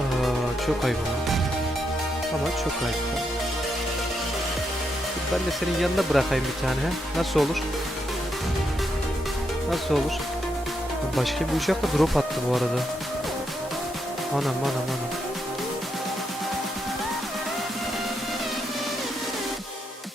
Aa, çok ayıp ama. Ama çok ayıp. Ben de senin yanına bırakayım bir tane. Nasıl olur? Nasıl olur? Başka bir uçak da drop attı bu arada. Anam anam anam.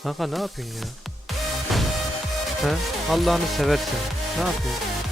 Kanka ne yapıyorsun ya? He? Allah'ını seversen. Ne yapıyorsun?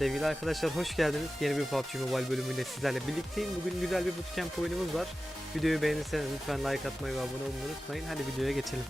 Sevgili arkadaşlar hoş geldiniz. Yeni bir PUBG Mobile bölümüyle sizlerle birlikteyim. Bugün güzel bir bootcamp oyunumuz var. Videoyu beğenirseniz lütfen like atmayı ve abone olmayı unutmayın. Hadi videoya geçelim.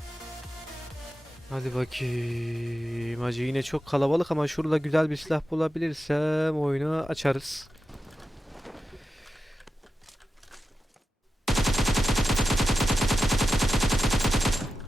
Hadi bakayım. Hacı yine çok kalabalık ama şurada güzel bir silah bulabilirsem oyunu açarız.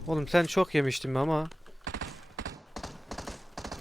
Oğlum sen çok yemiştin ama.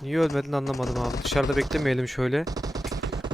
Niye ölmedin anlamadım abi. Dışarıda beklemeyelim şöyle.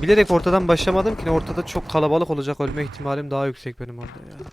Bilerek ortadan başlamadım ki ortada çok kalabalık olacak ölme ihtimalim daha yüksek benim orada ya.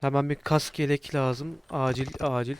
Hemen bir kask yelek lazım. Acil acil.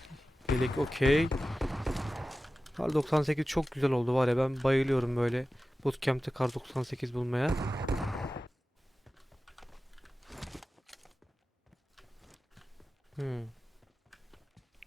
Yelek okey. Kar 98 çok güzel oldu var ya ben bayılıyorum böyle bootcamp'te kar 98 bulmaya. Hmm.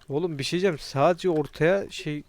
Oğlum bir şey diyeceğim sadece ortaya şey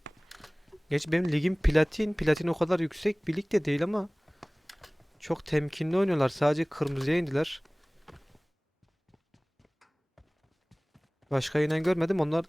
Geç benim ligim platin. Platin o kadar yüksek bir de değil ama çok temkinli oynuyorlar. Sadece kırmızıya indiler. Başka inen görmedim. Onlar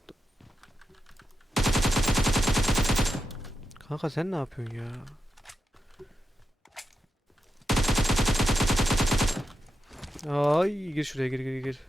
Kanka sen ne yapıyorsun ya? Ay gir şuraya gir gir gir.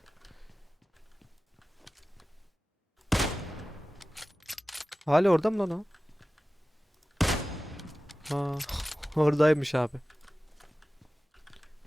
Hala orada mı lan o? Ha, oradaymış abi.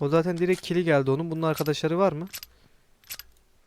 O zaten direkt kili geldi onun. Bunun arkadaşları var mı?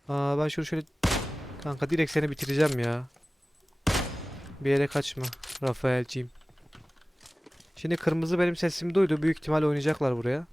Aa ben şunu şöyle kanka direkt seni bitireceğim ya. Bir yere kaçma Rafaelciğim. Şimdi kırmızı benim sesimi duydu. Büyük ihtimal oynayacaklar buraya.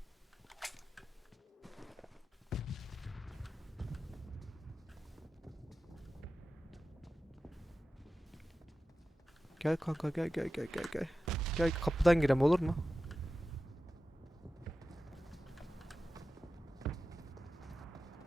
Gel kanka gel gel gel gel gel. Gel kapıdan girem olur mu?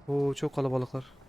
Oo çok kalabalıklar.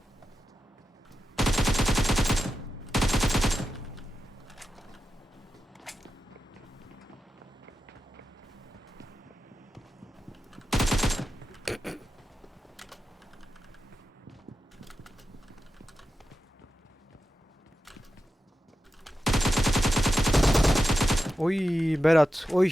Oy Berat. Oy.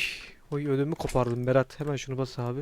Oy ödümü kopardım Berat. Hemen şunu bas abi.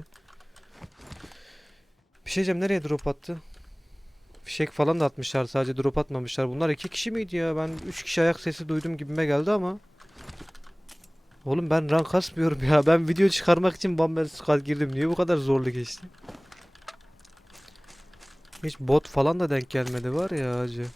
Bir şey diyeceğim nereye drop attı? Fişek falan da atmışlar sadece drop atmamışlar. Bunlar iki kişi miydi ya? Ben üç kişi ayak sesi duydum gibime geldi ama. Oğlum ben rank kasmıyorum ya. Ben video çıkarmak için Bumble Squad girdim. Niye bu kadar zorlu geçti? Hiç bot falan da denk gelmedi var ya acı.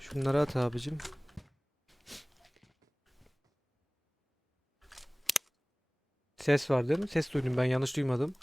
Şunları at abicim. Ses var değil mi? Ses duydum ben yanlış duymadım.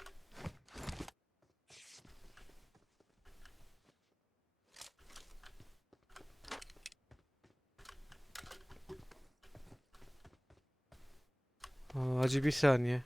Acı bir saniye.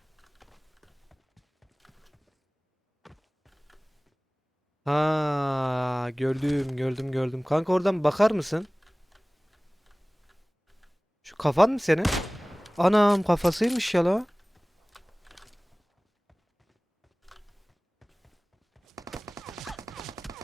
Ha, gördüm gördüm gördüm. Kanka oradan bakar mısın? Şu kafan mı senin? Anam kafasıymış ya la.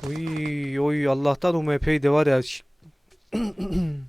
Oy oy Allah'tan UMP'ydi var ya.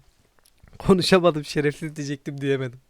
Konuşamadım şerefsiz diyecektim diyemedim.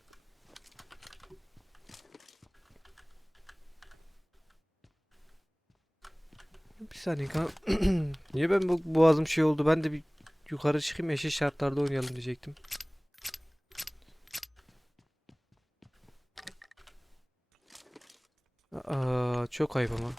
Bir saniye kan. Niye ben bu boğazım şey oldu? Ben de bir yukarı çıkayım eşit şartlarda oynayalım diyecektim. Aa, çok ayıp ama.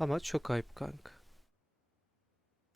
Ama çok ayıp kanka.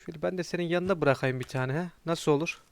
Şöyle ben de senin yanına bırakayım bir tane he. Nasıl olur?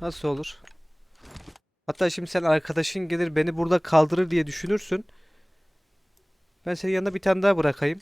Nasıl olur? Hatta şimdi sen arkadaşın gelir beni burada kaldırır diye düşünürsün. Ben senin yanına bir tane daha bırakayım.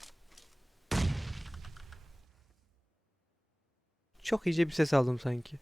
Çok iyice bir ses aldım sanki.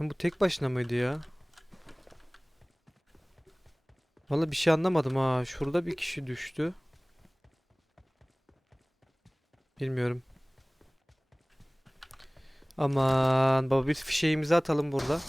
Bu tek başına mıydı ya? Vallahi bir şey anlamadım ha. Şurada bir kişi düştü. Bilmiyorum. Aman baba biz fişeğimizi atalım burada.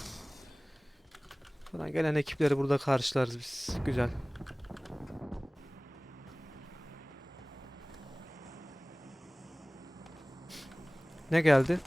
Sonra gelen ekipleri burada karşılarız biz. Güzel. Ne geldi?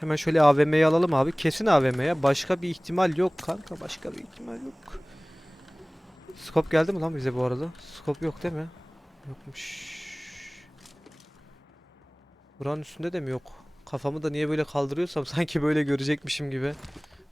Hemen şöyle AVM'yi alalım abi. Kesin AVM'ye. Başka bir ihtimal yok kanka. Başka bir ihtimal yok. Scope geldi mi lan bize bu arada? Scope yok değil mi? Yokmuş. Buranın üstünde de mi yok? Kafamı da niye böyle kaldırıyorsam sanki böyle görecekmişim gibi.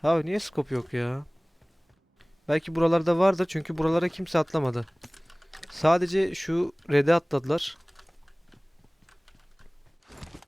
Abi niye scope yok ya? Belki buralarda vardır çünkü buralara kimse atlamadı. Sadece şu red'e atladılar.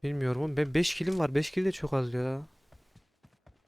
Bilmiyorum ama ben 5 kilim var. 5 kill de çok az ya.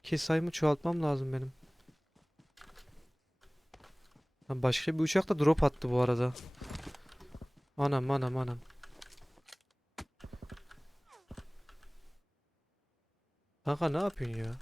Kill sayımı çoğaltmam lazım benim. Başka bir uçak da drop attı bu arada. Anam anam anam. Kanka ne yapıyorsun ya?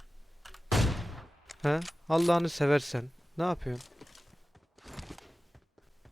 He? Allah'ını seversen. Ne yapıyorsun?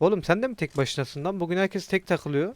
Oğlum sen de mi tek başınasın lan? Bugün herkes tek takılıyor.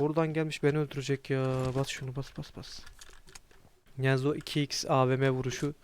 Buradan gelmiş beni öldürecek ya. Bas şunu bas bas bas. Yalnız o 2x AVM vuruşu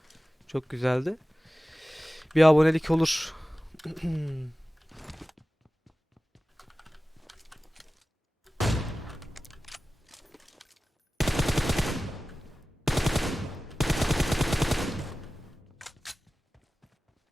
çok güzeldi. Bir abonelik olur.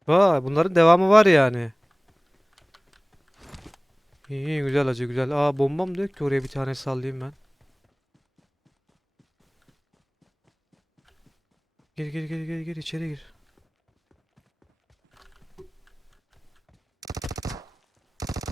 Vay bunların devamı var yani. İyi güzel acı güzel. Aa bombam da yok ki oraya bir tane sallayayım ben. Gir gir gir gir gir içeri gir.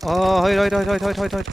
Aa hayır hayır hayır hayır hayır hayır.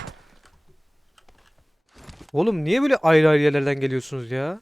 Oğlum niye böyle ayrı ayrı yerlerden geliyorsunuz ya?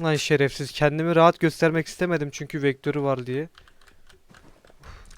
Lan şerefsiz kendimi rahat göstermek istemedim çünkü vektörü var diye.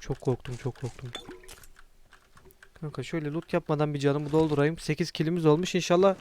Çok korktum çok korktum. Kanka şöyle loot yapmadan bir canımı doldurayım. 8 kilimiz olmuş. İnşallah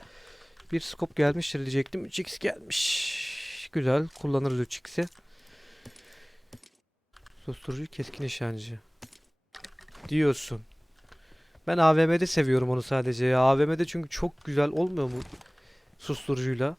bir scope gelmiştir diyecektim. 3x gelmiş. Güzel. Kullanırız 3x'i. Susturucu keskin nişancı. Diyorsun. Ben AVM'de seviyorum onu sadece. AVM'de çünkü çok güzel olmuyor mu susturucuyla?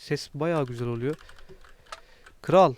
Ses bayağı güzel oluyor. Kral.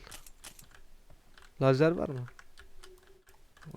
Lazer var mı?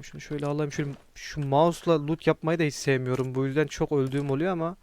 Şunu şöyle alayım. Şöyle şu mouse'la loot yapmayı da hiç sevmiyorum. Bu yüzden çok öldüğüm oluyor ama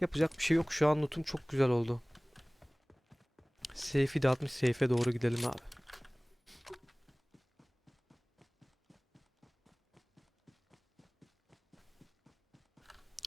yapacak bir şey yok. Şu an loot'um çok güzel oldu. Seyfi de atmış. Seyfe doğru gidelim abi.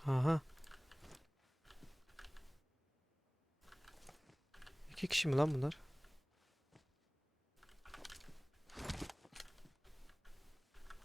Aha. İki kişi mi lan bunlar?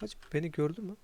Hacı beni gördü mü?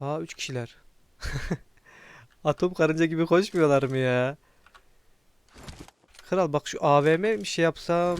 Aa üç kişiler. Atom karınca gibi koşmuyorlar mı ya? Kral bak şu AVM bir şey yapsam.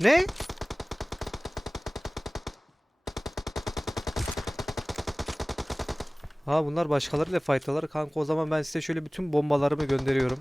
Ne? Ha bunlar başkalarıyla fight'talar. Kanka o zaman ben size şöyle bütün bombalarımı gönderiyorum.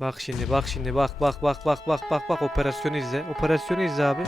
Bak şimdi bak şimdi bak bak bak bak bak bak bak operasyonu izle. Operasyonu izle abi.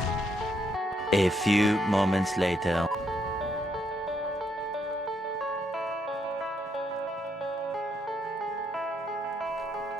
A few moments later.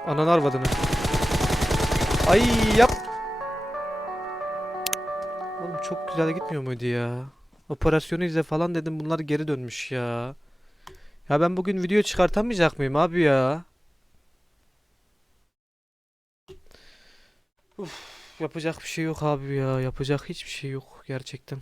Ananı arvadını. Ay yap. Oğlum çok güzel gitmiyor muydu ya? Operasyonu izle falan dedim bunlar geri dönmüş ya. Ya ben bugün video çıkartamayacak mıyım abi ya? Uf, yapacak bir şey yok abi ya. Yapacak hiçbir şey yok gerçekten.